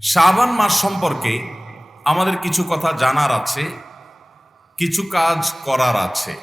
শাবান মাস সম্পর্কে আমাদের কিছু কথা জানার আছে, কিছু কাজ করার আছে।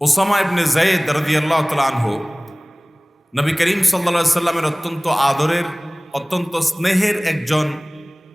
ওসামা ইবনে জায়েদ রাদিয়াল্লাহ আনহু নবী করিম সাল্লা সাল্লামের অত্যন্ত আদরের, অত্যন্ত স্নেহের একজন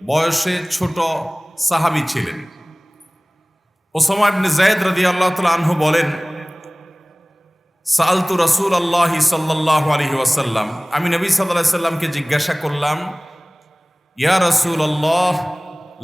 বয়সে ছোট সাহাবী ছিলেন। ওসামা ইবনে জায়েদ রাদিয়াল্লাহু তাআলা আনহু বলেন সালতু রসুল আল্লাহ সাল্লাহ আলহি ওয়াসাল্লাম। আমি নবী সাল্লাহ সাল্লামকে জিজ্ঞাসা করলাম ইয়া রাসূলুল্লাহ,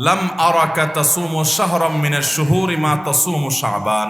লাম আরাকা তাসুমু শাহরাম মিনাশ শুহুরি মা তাসুমু শাবান।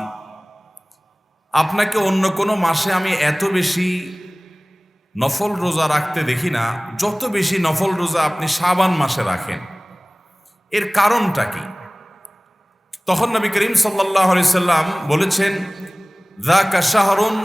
আপনাকে অন্য কোনো মাসে আমি এত বেশি নফল রোজা রাখতে দেখি না, যত বেশি নফল রোজা আপনি শাবান মাসে রাখেন। এর কারণটা কি? তখন নবী করিম সাল্লাহ সাল্লাম বলেছেন দা কাশাহরুন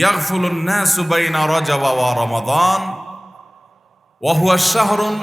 ইয়াকফুলুন্না সুবাইনা রজা ওয়া রমাদান ওয়াহুয়া শাহরুন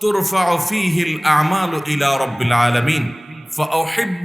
ترفع فيه الأعمال إلى رب العالمين فأحب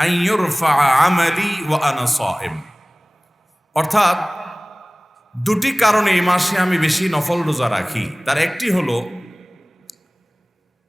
أن يرفع عملي وأنا صائم অর্থাৎ দুটি কারণে এই মাসে আমি বেশি নফল রোজা রাখি তার একটি হলো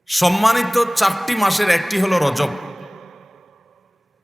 সম্মানিত চারটি মাসের একটি হলো রজব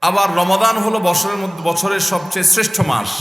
আবার রমাদান হলো বছরের মধ্যে বছরের সবচেয়ে শ্রেষ্ঠ মাস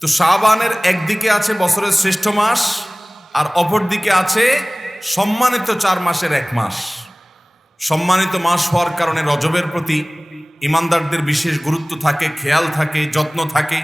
তো শাহবানের একদিকে আছে বছরের শ্রেষ্ঠ মাস আর অপর দিকে আছে সম্মানিত চার মাসের এক মাস। সম্মানিত মাস হওয়ার কারণে রজবের প্রতি ইমানদারদের বিশেষ গুরুত্ব থাকে, খেয়াল থাকে, যত্ন থাকে।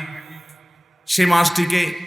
সে মাসটিকে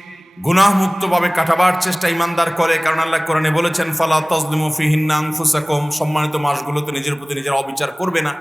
গুনাহমুক্তভাবে কাটাবার চেষ্টা ইমানদার করে, কারণ আল্লাহ কোরআনে বলেছেন, ফালা তসলিমু ফিহিন্না আনফুসাকুম। সম্মানিত মাসগুলোতে নিজের প্রতি নিজের অবিচার করবে না।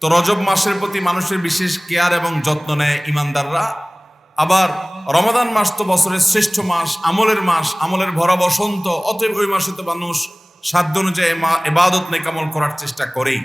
তো রজব মাসের প্রতি মানুষের বিশেষ কেয়ার এবং যত্ন নেয় ইমানদাররা। আবার রমাদান মাস তো বছরের শ্রেষ্ঠ মাস, আমলের মাস, আমলের ভরা বসন্ত, অতএব ওই মাসে তো মানুষ সাধ্য অনুযায়ী মা এবাদত নেকামল করার চেষ্টা করেই।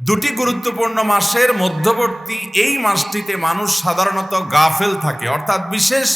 দুটি গুরুত্বপূর্ণ মাসের মধ্যবর্তী এই মাসটিতে মানুষ সাধারণত গাফেল থাকে, অর্থাৎ বিশেষ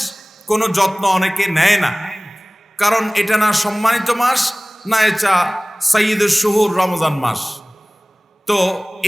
কোনো যত্ন অনেকে নেয় না। কারণ এটা না সম্মানিত মাস, না এটা সঈদের শহুর রমজান মাস। তো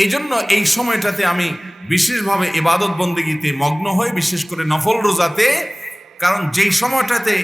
এই জন্য এই সময়টাতে আমি বিশেষভাবে এবাদত বন্দিগিতে মগ্ন হই, বিশেষ করে নফল রোজাতে। কারণ যেই সময়টাতে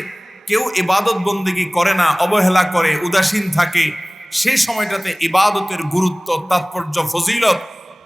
কেউ এবাদত বন্দিগি করে না, অবহেলা করে, উদাসীন থাকে, সেই সময়টাতে ইবাদতের গুরুত্ব, তাৎপর্য, ফজিলত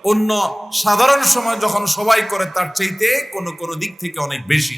অন্য সাধারণ সময় যখন সবাই করে তার চাইতে কোনো কোনো দিক থেকে অনেক বেশি।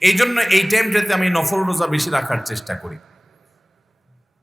এই জন্য এই টাইমটাতে আমি নফল রোজা বেশি রাখার চেষ্টা করি।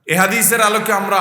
এ হাদিসের আলোকে আমরা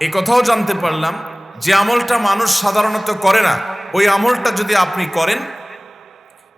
এই কথাও জানতে পারলাম যে আমলটা মানুষ সাধারণত করে না, ওই আমলটা যদি আপনি করেন,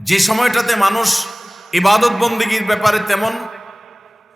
যে সময়টাতে মানুষ ইবাদত বন্দিগির ব্যাপারে তেমন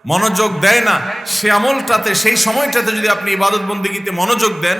মনোযোগ দেয় না, সে আমলটাতে, সেই সময়টাতে যদি আপনি ইবাদত বন্দিগিতে মনোযোগ দেন,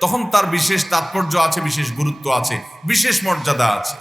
তখন তার বিশেষ তাৎপর্য আছে, বিশেষ গুরুত্ব আছে, বিশেষ মর্যাদা আছে।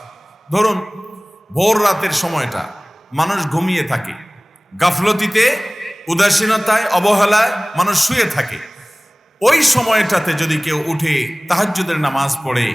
ধরুন, ভোর রাতের সময়টা মানুষ ঘুমিয়ে থাকে, গাফলতিতে, উদাসীনতায়, অবহেলায় মানুষ শুয়ে থাকে। ওই সময়টাতে যদি কেউ উঠে তাহাজ্জুদের নামাজ পড়ে,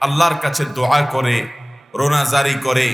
আল্লাহর কাছে দোয়া করে রোনাজারি করে,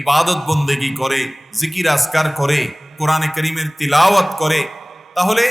ইবাদত বন্দেগি করে, জিকির আসকার করে, কোরআনে করিমের তিলাওয়াত করে, তাহলে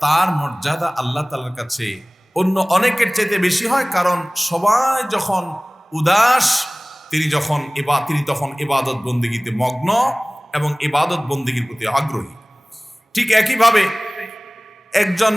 তার মর্যাদা আল্লাহ তালার কাছে অন্য অনেকের চাইতে বেশি হয়, কারণ সবাই যখন উদাস, তিনি যখন এবা তিনি তখন ইবাদত বন্দিগিতে মগ্ন এবং ইবাদত বন্দিগির প্রতি আগ্রহী। ঠিক একইভাবে একজন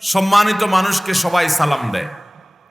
সম্মানিত মানুষকে সবাই সালাম দেয়।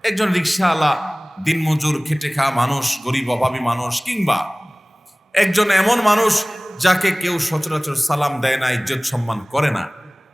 একজন রিক্সাওয়ালা দিনমজুর খেটে খাওয়া মানুষ, গরিব, অভাবী মানুষ কিংবা একজন এমন মানুষ যাকে কেউ সচরাচর সালাম দেয় না, ইজ্জত সম্মান করে না।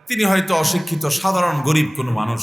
তিনি হয়তো অশিক্ষিত, সাধারণ, গরিব কোনো মানুষ।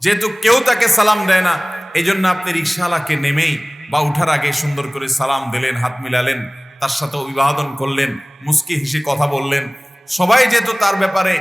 যেহেতু কেউ তাকে সালাম দেয় না এই জন্য আপনি রিক্সাওয়ালাকে নেমেই বা উঠার আগে সুন্দর করে সালাম দিলেন, হাত মিলালেন, তার সাথে অভিবাদন করলেন মুস্কি হেসে কথা বললেন। সবাই যেহেতু তার ব্যাপারে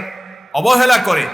অবহেলা করে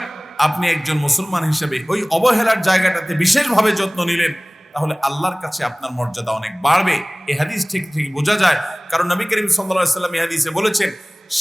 আপনি একজন মুসলমান হিসেবে ওই অবহেলার জায়গাটাতে বিশেষভাবে যত্ন নিলেন, তাহলে আল্লাহর কাছে আপনার মর্যাদা অনেক বাড়বে। এ হাদিস ঠিক ঠিক বোঝা যায়। কারণ নবী করিম সাল্লাহ সাল্লাম এ হাদিসে বলেছেন,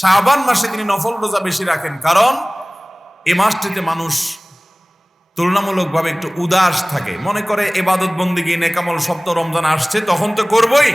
শাবান মাসে তিনি নফল রোজা বেশি রাখেন। কারণ এ মাসটিতে মানুষ তুলনামূলকভাবে একটু উদাস থাকে। মনে করে এবাদত বন্দিগি নেকামল সপ্ত রমজান আসছে, তখন তো করবই।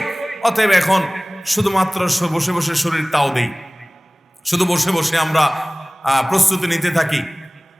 অতএব এখন শুধুমাত্র বসে বসে শরীর তাও দেই। শুধু বসে বসে আমরা প্রস্তুতি নিতে থাকি।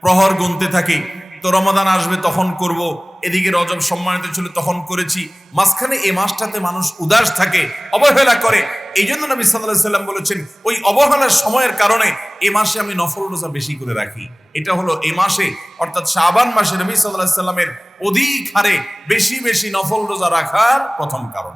প্রহর গুনতে থাকি। তো রমাদান আসবে, তখন করব। এদিকে রজব সম্মানিত ছিল, তখন করেছি। মাঝখানে এই মাসটাতে মানুষ উদাস থাকে, অবহেলা করে। এই জন্য নবী সাল্লাহ সাল্লাম বলেছেন, ওই অবহেলার সময়ের কারণে এ মাসে আমি নফল রোজা বেশি করে রাখি। এটা হলো এ মাসে, অর্থাৎ শাবান মাসে নবী সাল্লাহ সাল্লামের অধিক হারে বেশি বেশি নফল রোজা রাখার প্রথম কারণ।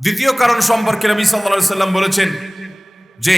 দ্বিতীয় কারণ সম্পর্কে নবী সাল্লাহ সাল্লাম বলেছেন যে,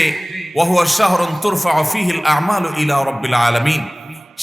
ওয়াহুয়া শাহরন তুরফা ফিহিল আমাল ইলা রব্বিল আলামিন।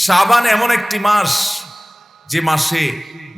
শাবান এমন একটি মাস, যে মাসে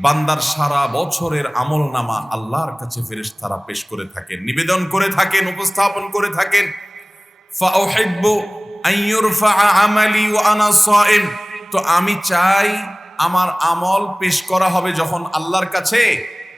বান্দার সারা বছরের আমল নামা আল্লাহর কাছে ফেরেশতারা পেশ করে থাকেন, নিবেদন করে থাকেন, উপস্থাপন করে থাকেন। তো আমি চাই আমার আমল পেশ করা হবে যখন আল্লাহর কাছে,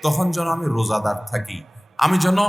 তখন যেন আমি রোজাদার থাকি। আমি যেন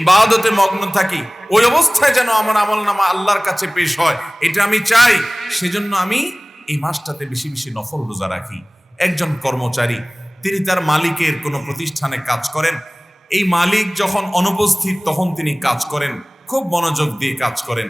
ইবাদতে মগ্ন থাকি। ওই অবস্থায় যেন আমার আমল নামা আল্লাহর কাছে পেশ হয়, এটা আমি চাই। সেজন্য আমি এই মাসটাতে বেশি বেশি নফল রোজা রাখি। একজন কর্মচারী, তিনি তার মালিকের কোনো প্রতিষ্ঠানে কাজ করেন। এই মালিক যখন অনুপস্থিত, তখন তিনি কাজ করেন, খুব মনোযোগ দিয়ে কাজ করেন।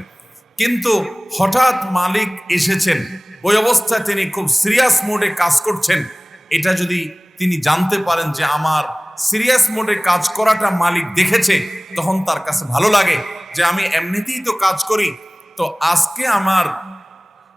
কিন্তু হঠাৎ মালিক এসেছেন, ওই অবস্থায় তিনি খুব সিরিয়াস মোডে কাজ করছেন। এটা যদি তিনি জানতে পারেন যে আমার সিরিয়াস মোডে কাজ করাটা মালিক দেখেছে, তখন তার কাছে ভালো লাগে যে আমি এমনিতেই তো কাজ করি। তো আজকে আমার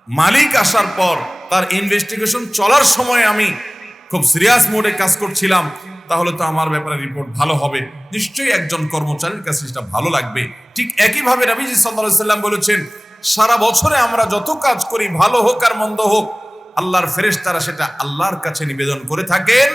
মালিক আসার পর তার ইনভেস্টিগেশন চলার সময় আমি খুব সিরিয়াস মোডে কাজ করছিলাম, তাহলে তো আমার ব্যাপারে রিপোর্ট ভালো হবে। নিশ্চয়ই একজন কর্মচারীর কাছে সেটা ভালো লাগবে। ঠিক একইভাবে নবীজি সাল্লাল্লাহু সাল্লাম বলেছেন, সারা বছরে আমরা যত কাজ করি, ভালো হোক আর মন্দ হোক, আল্লাহর ফেরেশতারা সেটা আল্লাহর কাছে নিবেদন করে থাকেন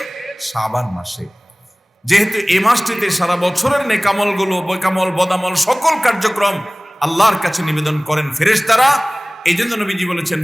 শাবান মাসে। যেহেতু এই মাসটিতে সারা বছরের নেকামলগুলো, বৈকামল, বদামল, সকল কার্যক্রম আল্লাহর কাছে নিবেদন করেন ফেরেশতারা। এই জন্য নবীজি বলেছেন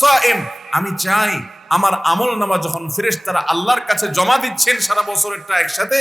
সাইম। আমি চাই আমার আমল নামা যখন ফেরেস তারা আল্লাহর কাছে জমা দিচ্ছেন সারা বছরেরটা একসাথে,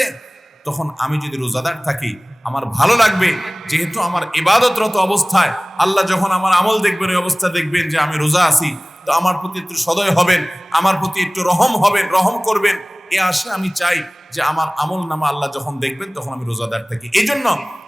তখন আমি যদি রোজাদার থাকি, আমার ভালো লাগবে। যেহেতু আমার ইবাদতরত অবস্থায়, আল্লাহ যখন আমার আমল দেখবেন, ওই অবস্থা দেখবেন যে আমি রোজা আছি। তো আমার প্রতি একটু সদয় হবেন, আমার প্রতি একটু রহম হবেন, রহম করবেন। এ আসে আমি চাই যে আমার আমল নামা আল্লাহ যখন দেখবেন, তখন আমি রোজাদার থাকি। এই জন্য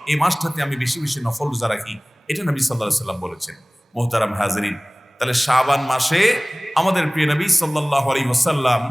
এই মাসটাতে আমি বেশি বেশি নফল রোজা রাখি। এটা নবী সাল্লাহ সাল্লাম বলেছেন। মোহতারাম হাজরিন, তাহলে শাবান মাসে আমাদের প্রিয় নবী সাল্লাহ আলী ওসাল্লাম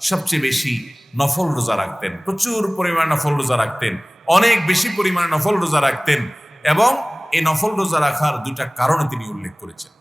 সবচেয়ে বেশি নফল রোজা রাখতেন। প্রচুর পরিমাণ নফল রোজা রাখতেন। অনেক বেশি পরিমাণে নফল রোজা রাখতেন। এবং এই নফল রোজা রাখার দুটা কারণে তিনি উল্লেখ করেছেন।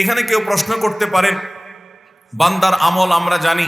এখানে কেউ প্রশ্ন করতে পারেন, বান্দার আমল আমরা জানি,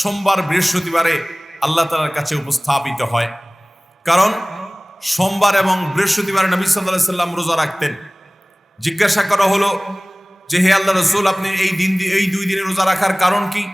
সোমবার বৃহস্পতিবারে আল্লাহ তালার কাছে উপস্থাপিত হয়। কারণ সোমবার এবং বৃহস্পতিবারে নবী সাল্লাহ সাল্লাম রোজা রাখতেন। জিজ্ঞাসা করা হলো যে, হে আল্লাহ রসুল, আপনি এই দিন এই দুই দিনে রোজা রাখার কারণ কি?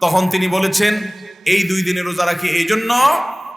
তখন তিনি বলেছেন, এই দুই দিনে রোজা রাখি এই জন্য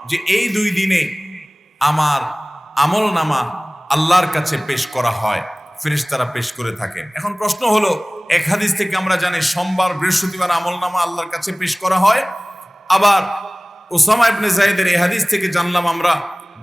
যে, এই দুই দিনে আমার আমল নামা আল্লাহর কাছে পেশ করা হয়। ফেরেশতারা পেশ করে থাকেন। এখন প্রশ্ন হলো, এক হাদিস থেকে আমরা জানি সোমবার বৃহস্পতিবার আমল নামা আল্লাহর কাছে পেশ করা হয়। আবার ওসামা ইবনে জাহিদের এই হাদিস থেকে জানলাম আমরা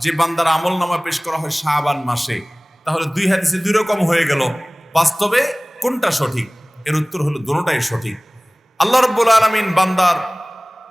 যে বান্দার আমল নামা পেশ করা হয় শাবান মাসে। তাহলে দুই হাদিসে দুই রকম হয়ে গেল। বাস্তবে কোনটা সঠিক? এর উত্তর হলো দুটোটাই সঠিক। আল্লাহ রব্বুল আলমিন বান্দার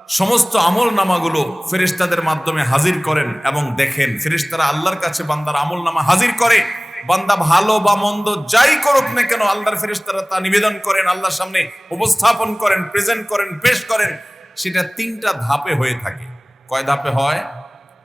সমস্ত আমল নামাগুলো ফেরেশতাদের মাধ্যমে হাজির করেন এবং দেখেন, ফেরেশতারা আল্লাহর কাছে বান্দার আমল নামা হাজির করে বান্দা ভালো বা মন্দ যাই করুক না কেন, আল্লাহর ফেরেশতারা তা নিবেদন করেন, আল্লাহর সামনে উপস্থাপন করেন প্রেজেন্ট করেন, পেশ করেন। সেটা তিনটা ধাপে হয়ে থাকে। কয় ধাপে হয়?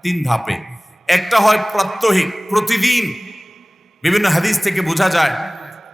তিন ধাপে। একটা হয় প্রাত্যহিক, প্রতিদিন। বিভিন্ন হাদিস থেকে বোঝা যায়,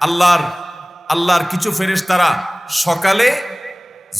আল্লাহর আল্লাহর কিছু ফেরেশতারা সকালে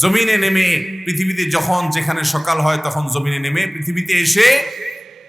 জমিনে নেমে পৃথিবীতে, যখন যেখানে সকাল হয় তখন জমিনে নেমে পৃথিবীতে এসে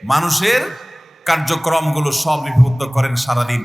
মানুষের কার্যক্রমগুলো সব লিপিবদ্ধ করেন সারাদিন।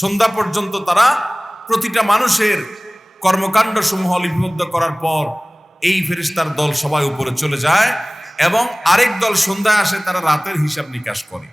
সন্ধ্যা পর্যন্ত তারা প্রতিটা মানুষের কর্মকাণ্ড সমূহ লিপিবদ্ধ করার পর এই ফেরিস্তার দল সবাই উপরে চলে যায় এবং আরেক দল সন্ধ্যায় আসে, তারা রাতের হিসাব নিকাশ করে।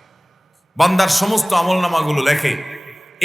বান্দার সমস্ত আমলনামাগুলো লেখে।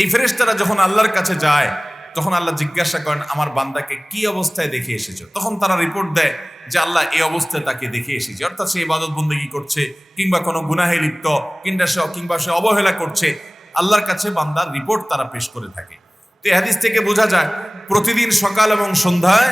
এই ফেরিস্তারা যখন আল্লাহর কাছে যায় তখন আল্লাহ জিজ্ঞাসা করেন, আমার বান্দাকে কি অবস্থায় দেখে এসেছ? তখন তারা রিপোর্ট দেয় যে, আল্লাহ এই অবস্থায় তাকে দেখে এসেছে। অর্থাৎ সে ইবাদত বন্দী করছে, কিংবা কোনো গুনাহে লিপ্ত, কিংবা সে কিংবা সে অবহেলা করছে। আল্লাহর কাছে বান্দার রিপোর্ট তারা পেশ করে থাকে। তো হাদিস থেকে বোঝা যায়, প্রতিদিন সকাল এবং সন্ধ্যায়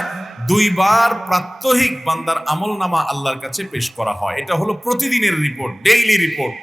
দুইবার প্রাত্যহিক বান্দার আমল নামা আল্লাহর কাছে পেশ করা হয়। এটা হলো প্রতিদিনের রিপোর্ট ডেইলি রিপোর্ট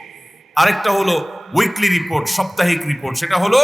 আরেকটা হলো উইকলি রিপোর্ট সাপ্তাহিক রিপোর্ট সেটা হলো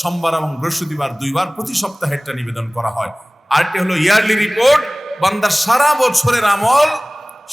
সোমবার এবং বৃহস্পতিবার দুইবার প্রতি সপ্তাহে একটা নিবেদন করা হয়। আরেকটি হলো ইয়ারলি রিপোর্ট বান্দার সারা বছরের আমল,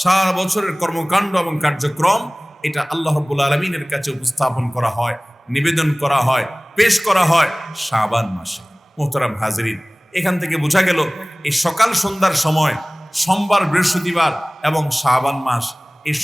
সারা বছরের কর্মকাণ্ড এবং কার্যক্রম, এটা আল্লাহ রব্বুল আলমিনের কাছে উপস্থাপন করা হয়, নিবেদন করা হয়, পেশ করা হয় শাবান মাসে। মোহতারাম হাজরিন, এখান থেকে বোঝা গেল, এই সকাল সন্ধ্যার সময়, সোমবার, বৃহস্পতিবার এবং শাবান মাস, এই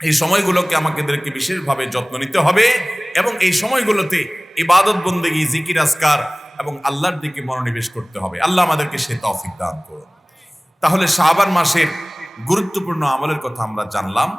এই সময়গুলোকে আমাদেরকে বিশেষভাবে যত্ন নিতে হবে এবং এই সময়গুলোতে ইবাদত বন্দেগী, জিকির আসকার এবং আল্লাহর দিকে মনোনিবেশ করতে হবে। আল্লাহ আমাদেরকে সে তৌফিক দান করুন। তাহলে শাবান মাসের গুরুত্বপূর্ণ আমলের কথা আমরা জানলাম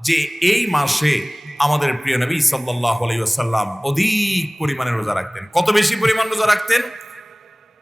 যে এই মাসে আমাদের প্রিয় নবী সাল্লাল্লাহু আলাইহি ওয়াসাল্লাম অধিক পরিমাণে রোজা রাখতেন। কত বেশি পরিমাণ রোজা রাখতেন?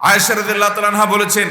আয়েশা রাদিয়াল্লাহু তাআলা বলেছেন,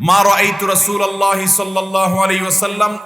মা রাআইতু রাসূলুল্লাহি সাল্লাল্লাহু আলাইহি ওয়াসাল্লাম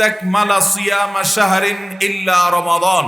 ইস্তাকমালা সিয়ামা শাহরিন ইল্লা রমাদান।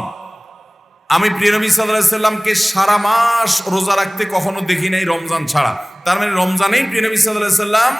আমি প্রিয় নবী সাল্লাল্লাহু আলাইহি সাল্লামকে সারা মাস রোজা রাখতে কখনো দেখি নাই রমজান ছাড়া। তার মানে রমজানেই প্রিয় নবী সাল্লাল্লাহু আলাইহি সাল্লাম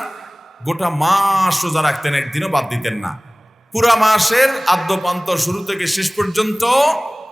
গোটা মাস রোজা রাখতেন, একদিনও বাদ দিতেন না। পুরা মাসের আদ্যপান্ত শুরু থেকে শেষ পর্যন্ত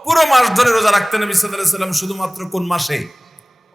পুরো মাস ধরে রোজা রাখতেন নবী সাল্লাল্লাহু আলাইহি সাল্লাম শুধুমাত্র কোন মাসে?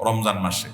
রমজান মাসে।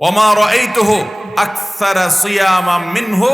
ওমা রাআইতুহু আকসারা সিয়ামা মিনহু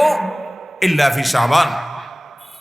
ইল্লা ফি শাবান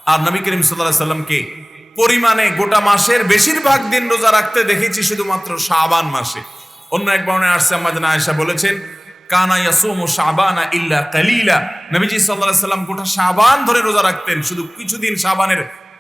আর নবী করিম আলাইহি সাল্লামকে পরিমাণে গোটা মাসের বেশিরভাগ দিন রোজা রাখতে দেখেছি শুধুমাত্র শাবান মাসে। অন্য এক বর্ণে আসছে আমাদের আয়েশা বলেছেন, কানা ইয়াসুমু সাল্লাম গোটা ধরে রোজা রাখতেন, শুধু কিছুদিন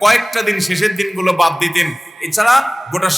কয়েকটা দিন শেষের দিনগুলো বাদ দিতেন। এছাড়া গোটা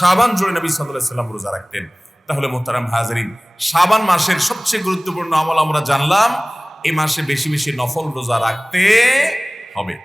রোজা রাখতেন। তাহলে মোহতারাম হাজরিন, শাবান মাসের সবচেয়ে গুরুত্বপূর্ণ আমল আমরা জানলাম এই মাসে বেশি বেশি নফল রোজা রাখতে হবে।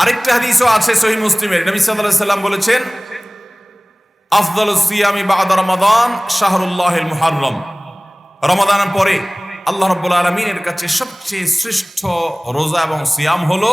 আরেকটা হাদিসও আছে সহি মুসলিমের। নবী সাল্লাল্লাহু সাল্লাম বলেছেন, আফদালু সিয়ামি বাদা রমাদান শাহরুল্লাহিল মুহাররম। রমাদানের পরে আল্লাহ রাব্বুল আলামিনের কাছে সবচেয়ে শ্রেষ্ঠ রোজা এবং সিয়াম হলো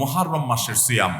মুহাররম মাসের সিয়াম।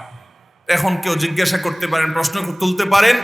এখন কেউ জিজ্ঞাসা করতে পারেন, প্রশ্ন তুলতে পারেন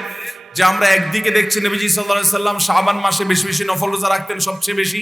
যে আমরা একদিকে দেখছি নবীজি আলাইহি সাল্লাম শাবান মাসে বেশি বেশি নফল রোজা রাখতেন সবচেয়ে বেশি,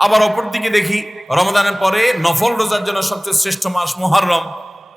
আবার অপর দিকে দেখি রমাদানের পরে নফল রোজার জন্য সবচেয়ে শ্রেষ্ঠ মাস মুহররম।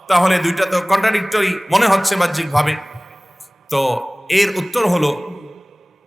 তাহলে দুইটা তো কন্ট্রাডিক্টরি মনে হচ্ছে বাহ্যিকভাবে। তো এর উত্তর হলো,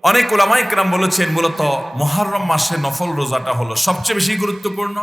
অনেক ওলামাই কেরাম বলেছেন মূলত মহারম মাসে নফল রোজাটা হলো সবচেয়ে বেশি গুরুত্বপূর্ণ।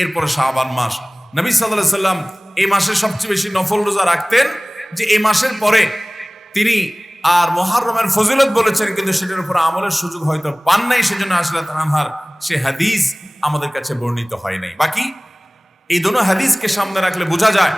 এরপরে শাহবান মাস। নবী সাল্লাহ সাল্লাম এই মাসে সবচেয়ে বেশি নফল রোজা রাখতেন যে এই মাসের পরে তিনি আর মহারমের ফজিলত বলেছেন, কিন্তু সেটার উপর আমলের সুযোগ হয়তো পান নাই, সেজন্য আসলে তানহার সে হাদিস আমাদের কাছে বর্ণিত হয় নাই। বাকি এই দোনো হাদিসকে সামনে রাখলে বোঝা যায়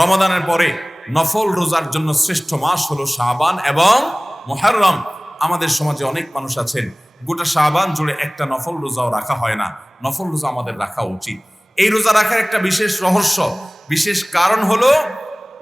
রমাদানের পরে নফল রোজার জন্য শ্রেষ্ঠ মাস হলো শাবান এবং মুহাররম। আমাদের সমাজে অনেক মানুষ আছেন, গোটা শাবান জুড়ে একটা নফল রোজাও রাখা হয় না। নফল রোজা আমাদের রাখা উচিত। এই রোজা রাখার একটা বিশেষ রহস্য, বিশেষ কারণ হলো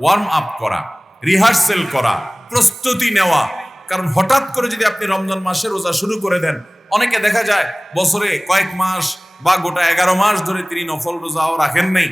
ওয়ার্ম আপ করা রিহার্সেল করা, প্রস্তুতি নেওয়া। কারণ হঠাৎ করে যদি আপনি রমজান মাসে রোজা শুরু করে দেন, অনেকে দেখা যায় বছরে কয়েক মাস বা গোটা এগারো মাস ধরে তিনি নফল রোজাও রাখেন নাই।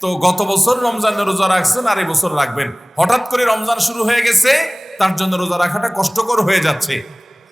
তো গত বছর রমজানে রোজা রাখছেন, আর এই বছর রাখবেন। হঠাৎ করে রমজান শুরু হয়ে গেছে, তার জন্য রোজা রাখাটা কষ্টকর হয়ে যাচ্ছে।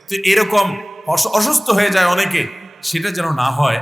তো এরকম অসুস্থ হয়ে যায় অনেকে, সেটা যেন না হয়।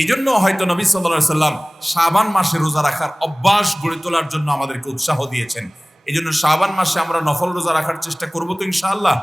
এই জন্য হয়তো নবী সাল্লাহ সাল্লাম শাবান মাসে রোজা রাখার অভ্যাস গড়ে তোলার জন্য আমাদেরকে উৎসাহ দিয়েছেন। এই জন্য শাবান মাসে আমরা নফল রোজা রাখার চেষ্টা করব তো ইনশাআল্লাহ।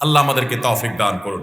আল্লাহ আমাদেরকে তৌফিক দান করুন।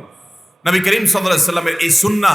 নবী করিম সাল্লাহ সাল্লামের এই সুন্না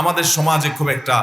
আমাদের সমাজে খুব একটা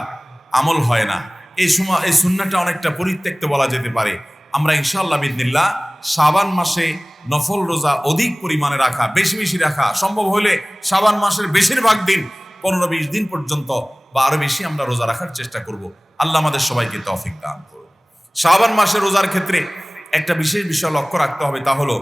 আমল হয় না। এই সময় এই সুন্নাটা অনেকটা পরিত্যক্ত বলা যেতে পারে। আমরা ইনশাআল্লাহ বিদিল্লা শাবান মাসে নফল রোজা অধিক পরিমাণে রাখা, বেশি বেশি রাখা সম্ভব হলে শাবান মাসের বেশিরভাগ দিন পনেরো বিশ দিন পর্যন্ত বা আরও বেশি আমরা রোজা রাখার চেষ্টা করব। আল্লাহ আমাদের সবাইকে তৌফিক দান করুন। শাবান মাসে রোজার ক্ষেত্রে একটা বিশেষ বিষয় লক্ষ্য রাখতে হবে তা হলো,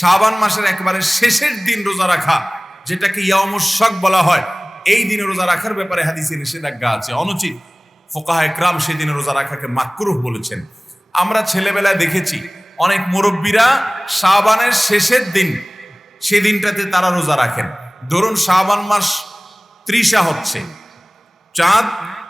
শাবান মাসের একেবারে শেষের দিন রোজা রাখা, যেটাকে ইয়ামুশক বলা হয়, এই দিনে রোজা রাখার ব্যাপারে হাদিসে নিষেধাজ্ঞা আছে, অনুচিত। ফোকাহ একরাম সেই দিনে রোজা রাখাকে মাকরুহ বলেছেন। আমরা ছেলেবেলায় দেখেছি, অনেক মুরব্বীরা শাবানের শেষের দিন সেই দিনটাতে তারা রোজা রাখেন। ধরুন শাবান মাস ত্রিশা হচ্ছে, চাঁদ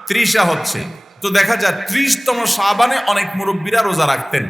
ত্রিশা হচ্ছে, তো দেখা যায় ত্রিশতম সাবানে অনেক মুরব্বীরা রোজা রাখতেন।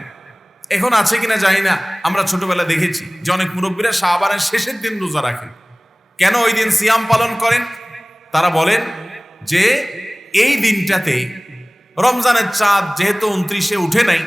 এখন আছে কিনা জানি না, আমরা ছোটবেলা দেখেছি যে অনেক মুরব্বীরা শাহবানের শেষের দিন রোজা রাখেন। কেন ওই দিন সিয়াম পালন করেন? তারা বলেন যে এই দিনটাতে রমজানের চাঁদ যেহেতু উনত্রিশে উঠে নাই,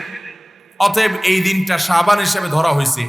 অতএব এই দিনটা সাবান হিসেবে ধরা হয়েছে।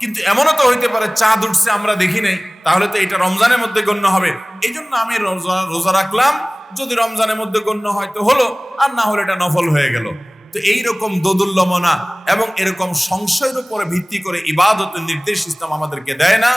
কিন্তু এমনও তো হইতে পারে, চাঁদ উঠছে, আমরা দেখি নাই, তাহলে তো এটা রমজানের মধ্যে গণ্য হবে। এই জন্য আমি রোজা রোজা রাখলাম, যদি রমজানের মধ্যে গণ্য হয় তো হলো, আর না হলে এটা নফল হয়ে গেল। তো এইরকম দোদুল্যমনা এবং এরকম সংশয়ের উপরে ভিত্তি করে ইবাদতের নির্দেশ ইসলাম আমাদেরকে দেয় না।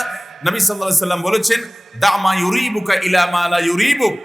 নবী সাল্লাহ সাল্লাম বলেছেন, দামা ইউরিবুকা ইলামা লা ইউরিবুক।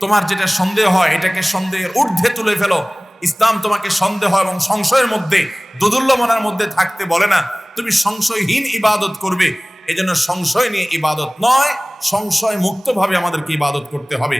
তোমার যেটা সন্দেহ হয়, এটাকে সন্দেহের ঊর্ধ্বে তুলে ফেলো। ইসলাম তোমাকে সন্দেহ এবং সংশয়ের মধ্যে, দোদুল্যমনার মধ্যে থাকতে বলে না। তুমি সংশয়হীন ইবাদত করবে। এজন্য সংশয় নিয়ে ইবাদত নয় সংশয় মুক্তভাবে আমাদেরকে ইবাদত করতে হবে।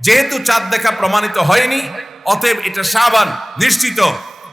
যেহেতু চাঁদ দেখা প্রমাণিত হয়নি, অতএব এটা সাবান নিশ্চিত।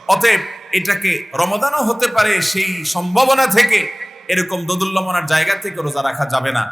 অতএব এটাকে রমদানও হতে পারে সেই সম্ভাবনা থেকে। এরকম দোদুল্যমনার জায়গা থেকে রোজা রাখা যাবে না।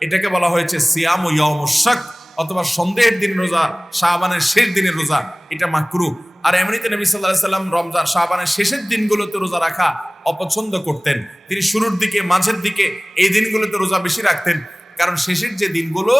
এটাকে বলা হয়েছে সিয়াম ইয়মশাক অথবা সন্দেহের দিন রোজা, শাহবানের শেষ দিনের রোজা, এটা মাকরু। আর এমনিতে নবী সাল্লাহ সাল্লাম রমজান, শাহবানের শেষের দিনগুলোতে রোজা রাখা অপছন্দ করতেন। তিনি শুরুর দিকে, মাঝের দিকে এই দিনগুলোতে রোজা বেশি রাখতেন। কারণ শেষের যে দিনগুলো,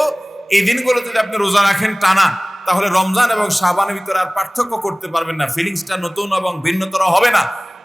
এই দিনগুলোতে যদি আপনি রোজা রাখেন টানা, তাহলে রমজান এবং শাহবানের ভিতরে আর পার্থক্য করতে পারবেন না। ফিলিংসটা নতুন এবং ভিন্নতর হবে না।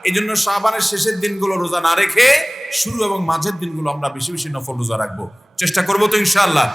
এই জন্য শাহবানের শেষের দিনগুলো রোজা না রেখে শুরু এবং মাঝের দিনগুলো আমরা বেশি বেশি নফল রোজা রাখব। চেষ্টা করব তো ইনশাআল্লাহ।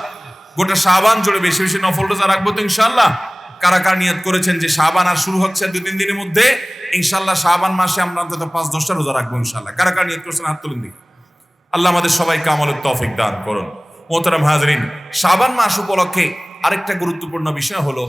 গোটা শাহবান জুড়ে বেশি বেশি নফল রোজা রাখব তো ইনশাল্লাহ কারা কার নিয়ত করেছেন যে শাহবান আর শুরু হচ্ছে দু তিন দিনের মধ্যে ইনশাল্লাহ শাহবান মাসে আমরা অন্তত পাঁচ দশটা রোজা রাখব ইনশাল্লাহ কারা কার নিয়ত করছেন, হাত তুলেন দেখি। আল্লাহ আমাদের সবাইকে আমলের তৌফিক দান করুন। মোহতারাম হাজরিন, শাবান মাস উপলক্ষে আরেকটা গুরুত্বপূর্ণ বিষয় হলো,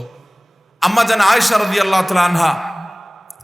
আম্মা জান আয়েশা রাদিয়াল্লাহু তাআলা আনহা,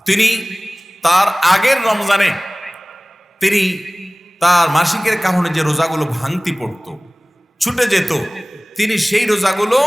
তিনি তার আগের রমজানে তিনি তার মাসিকের কারণে যে রোজাগুলো ভাঙতি পড়ত, ছুটে যেত তিনি সেই রোজাগুলো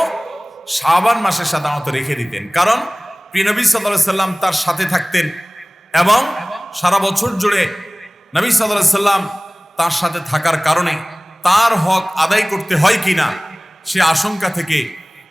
শাবান মাসে সাধারণত রেখে দিতেন। কারণ প্রিয়নবী সাল্লাহ সাল্লাম তার সাথে থাকতেন এবং সারা বছর জুড়ে নবী সাল্লাহ সাল্লাম তার সাথে থাকার কারণে তার হক আদায় করতে হয় কিনা সে আশঙ্কা থেকে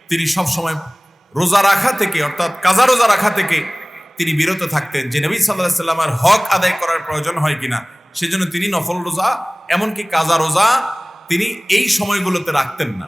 তিনি সব সময় রোজা রাখা থেকে, অর্থাৎ কাজা রোজা রাখা থেকে তিনি বিরত থাকতেন যে নবী সাল্লাহ সাল্লামের হক আদায় করার প্রয়োজন হয় কিনা। সেজন্য তিনি নফল রোজা, এমনকি কাজা রোজা তিনি এই সময়গুলোতে রাখতেন না।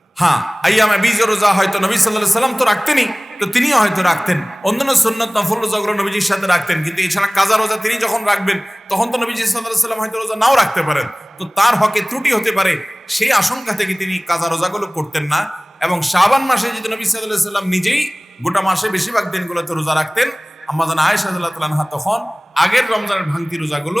হ্যাঁ আইয়ামে বীজ রোজা হয়তো নবী সাল্লাহ সাল্লাম তো রাখতেনই, তো তিনিও হয়তো রাখতেন। অন্যান্য সুন্নত নফল রোজাগুলো নবীজির সাথে রাখতেন, কিন্তু এছাড়া কাজা রোজা তিনি যখন রাখবেন, তখন তো নবীজি সাল্লাহ সাল্লাম হয়তো রোজা নাও রাখতে পারেন। তো তার হকে ত্রুটি হতে পারে, সেই আশঙ্কা থেকে তিনি কাজা রোজাগুলো করতেন না। এবং শাবান মাসে যদি নবী সাল্লাহ সাল্লাম নিজেই গোটা মাসে বেশিরভাগ দিনগুলোতে রোজা রাখতেন আমাদের আয়েশা তালাহা তখন আগের রমজানের ভাঙতি রোজাগুলো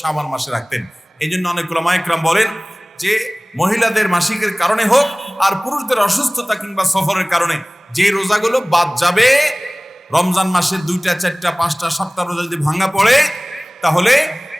শাবান মাসে রাখতেন। এই জন্য অনেক মাইকরাম বলেন যে মহিলাদের মাসিকের কারণে হোক আর পুরুষদের অসুস্থতা কিংবা সফরের কারণে, যে রোজাগুলো বাদ যাবে, রমজান মাসের দুইটা, চারটা, পাঁচটা, সাতটা রোজা যদি ভাঙা পড়ে, তাহলে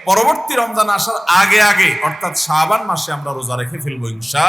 পরবর্তী রমজান আসার আগে আগে, অর্থাৎ শাবান মাসে আমরা রোজা রেখে ফেলব ইনশা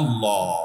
আল্লাহ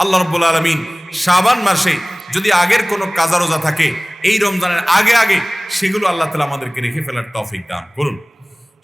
আল্লাহ রব্বুল আলমিন শাবান মাসে যদি আগের কোনো কাজা রোজা থাকে, এই রমজানের আগে আগে, সেগুলো আল্লাহ তালা আমাদেরকে রেখে ফেলার তফিক দান করুন।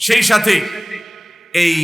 সেই সাথে এই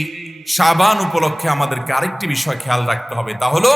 সাবান উপলক্ষে আমাদেরকে আরেকটি বিষয় খেয়াল রাখতে হবে। তা হলো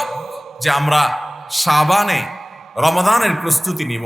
যে আমরা সাবানে রমাদানের প্রস্তুতি নিব।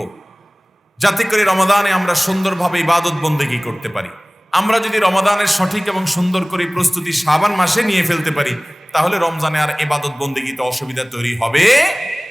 যাতে করে রমাদানে আমরা সুন্দরভাবে ইবাদত বন্দেগি করতে পারি। আমরা যদি রমাদানের সঠিক এবং সুন্দর করে প্রস্তুতি সাবান মাসে নিয়ে ফেলতে পারি, তাহলে রমজানে আর এবাদত বন্দেগিতে অসুবিধা তৈরি হবে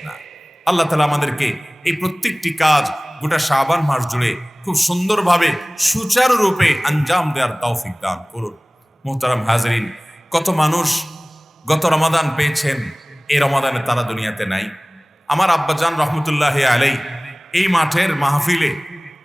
না। আল্লাহ তালা আমাদেরকে এই প্রত্যেকটি কাজ গোটা সাবান মাস জুড়ে খুব সুন্দরভাবে সুচারুরূপে আঞ্জাম দেওয়ার তৌফিক দান করুন। মোহতারাম হাজরিন, কত মানুষ গত রমাদান পেয়েছেন, এই রমাদানে তারা দুনিয়াতে নাই। আমার আব্বাজান রহমতুল্লাহ আলাই এই মাঠের মাহফিলে,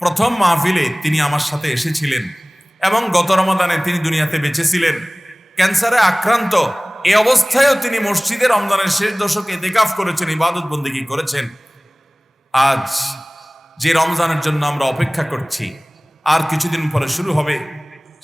প্রথম মাহফিলে তিনি আমার সাথে এসেছিলেন এবং গত রমাদানে তিনি দুনিয়াতে বেঁচেছিলেন। ক্যান্সারে আক্রান্ত, এ অবস্থায়ও তিনি মসজিদে রমজানের শেষ দশকে দেকাফ করেছেন, ইবাদত বন্দিগি করেছেন। আজ যে রমজানের জন্য আমরা অপেক্ষা করছি, আর কিছুদিন পরে শুরু হবে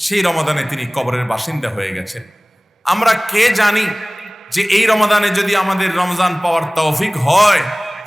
সেই রমাদানে তিনি কবরের বাসিন্দা হয়ে গেছেন। আমরা কে জানি যে এই রমাদানে যদি আমাদের রমজান পাওয়ার তৌফিক হয়,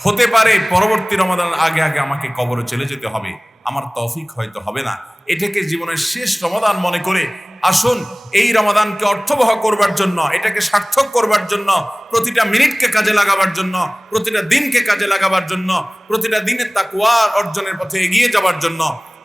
হতে পারে পরবর্তী রমাদানের আগে আগে আমাকে কবরে চলে যেতে হবে। আমার তৌফিক হয়তো হবে না। এটাকে জীবনের শেষ রমাদান মনে করে আসুন, এই রমাদানকে অর্থবহ করবার জন্য, এটাকে সার্থক করবার জন্য, প্রতিটা মিনিটকে কাজে লাগাবার জন্য, প্রতিটা দিনকে কাজে লাগাবার জন্য, প্রতিটা দিনের তাকুয়ার অর্জনের পথে এগিয়ে যাবার জন্য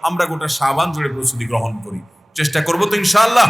আমরা গোটা সাবান জুড়ে প্রস্তুতি গ্রহণ করি। চেষ্টা করব তো ইনশাআল্লাহ।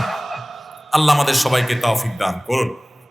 আল্লাহ আমাদের সবাইকে তৌফিক দান করুন।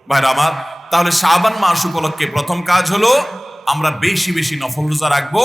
ভাইরা আমার, তাহলে শাবান মাস উপলক্ষে প্রথম কাজ হলো, আমরা বেশি বেশি নফল রোজা রাখব।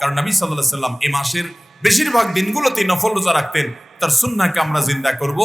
কারণ নবী সাল্লাহ সাল্লাম এ মাসের বেশিরভাগ দিনগুলোতে নফল রোজা রাখতেন। তার সুন্নাকে আমরা জিন্দা করব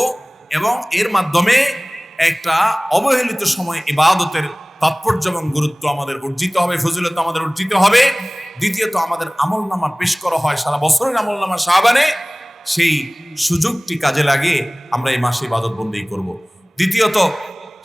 এবং এর মাধ্যমে একটা অবহেলিত সময় ইবাদতের তাৎপর্য এবং গুরুত্ব আমাদের অর্জিত হবে, ফজিলত আমাদের অর্জিত হবে। দ্বিতীয়ত, আমাদের আমল নামা পেশ করা হয় সারা বছরের আমল নামা শাহবানে সেই সুযোগটি কাজে লাগিয়ে আমরা এই মাসে ইবাদত বন্দি করব। দ্বিতীয়ত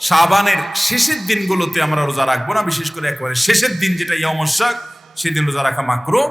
শাহবানের শেষের দিনগুলোতে আমরা রোজা রাখব না, বিশেষ করে একবারে শেষের দিন যেটা ইয়মশাক সেদিন রোজা রাখা মাকরো।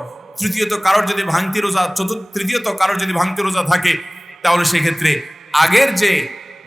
তৃতীয়ত, কারোর যদি ভাঙতি রোজা, চতুর্থ, তৃতীয়ত, কারোর যদি ভাঙতি রোজা থাকে, তাহলে সেক্ষেত্রে আগের যে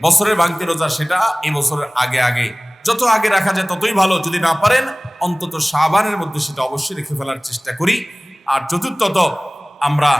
বছরের ভাঙতি রোজা, সেটা এই বছরের আগে আগে। যত আগে রাখা যায় ততই ভালো, যদি না পারেন, অন্তত শাহবানের মধ্যে সেটা অবশ্যই রেখে ফেলার চেষ্টা করি। আর চতুর্থত, আমরা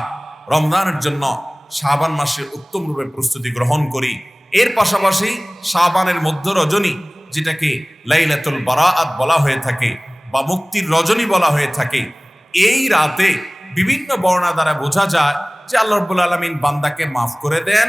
রমজানের জন্য শাহবান মাসে উত্তম রূপে প্রস্তুতি গ্রহণ করি। এর পাশাপাশি শাহবানের মধ্য রজনী, যেটাকে লাইলাতুল বারাআত বলা হয়ে থাকে বা মুক্তির রজনী বলা হয়ে থাকে, এই রাতে বিভিন্ন বর্ণা দ্বারা বোঝা যায় যে আল্লাহ রব্বুল আলমিন বান্দাকে মাফ করে দেন,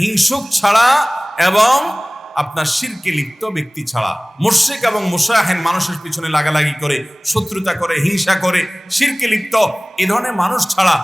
হিংসুক ছাড়া এবং আপনার শিরকে লিপ্ত ব্যক্তি ছাড়া। মুর্শিক এবং মুসাহেন মানুষের পিছনে লাগালাগি করে, শত্রুতা করে, হিংসা করে, শিরকে লিপ্ত, এ ধরনের মানুষ ছাড়া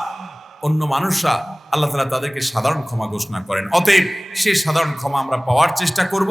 অন্য মানুষরা আল্লাহ তালা তাদেরকে সাধারণ ক্ষমা ঘোষণা করেন। অতএব সেই সাধারণ ক্ষমা আমরা পাওয়ার চেষ্টা করব।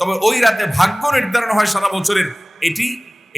তবে ওই রাতে ভাগ্য নির্ধারণ হয় সারা বছরের। এটি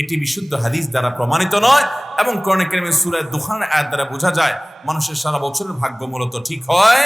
এটি বিশুদ্ধ হাদিস দ্বারা প্রমাণিত নয় এবং করণে কেরমের সুরায় দুখান আয়াত দ্বারা বোঝা যায়, মানুষের সারা বছরের ভাগ্য মূলত ঠিক হয়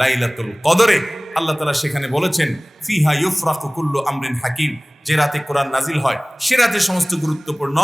লাইলাতুল কদরে। আল্লাহ তালা সেখানে বলেছেন, ফিহা ইউফরাকু কুল্লু আমরিন হাকিম। যে রাতে কোরআন নাজিল হয়, সে রাতে সমস্ত গুরুত্বপূর্ণ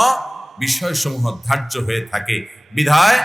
বিষয়সমূহ ধার্য হয়ে থাকে। বিধায়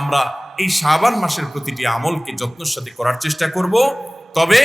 আমরা এই শাবান মাসের প্রতিটি আমলকে যত্নের সাথে করার চেষ্টা করব। তবে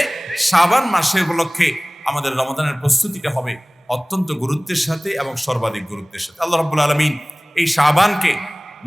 শাবান মাসের উপলক্ষে আমাদের রমাদানের প্রস্তুতিটা হবে অত্যন্ত গুরুত্বের সাথে এবং সর্বাধিক গুরুত্বের সাথে। আল্লাহ রাব্বুল আলমিন এই শাবানকে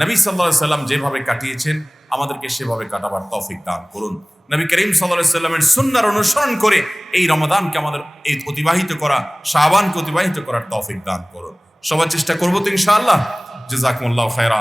নবী সাল্লাহ সাল্লাম যেভাবে কাটিয়েছেন, আমাদেরকে সেভাবে কাটাবার তৌফিক দান করুন। নবী করিম সাল্লাহ সাল্লামের সুন্নার অনুসরণ করে এই রমাদানকে আমাদের এই অতিবাহিত করা, শাবানকে অতিবাহিত করার তৌফিক দান করুন। সবার চেষ্টা করব তো ইনশাআল্লাহ। জাজাকুমুল্লাহ খায়রা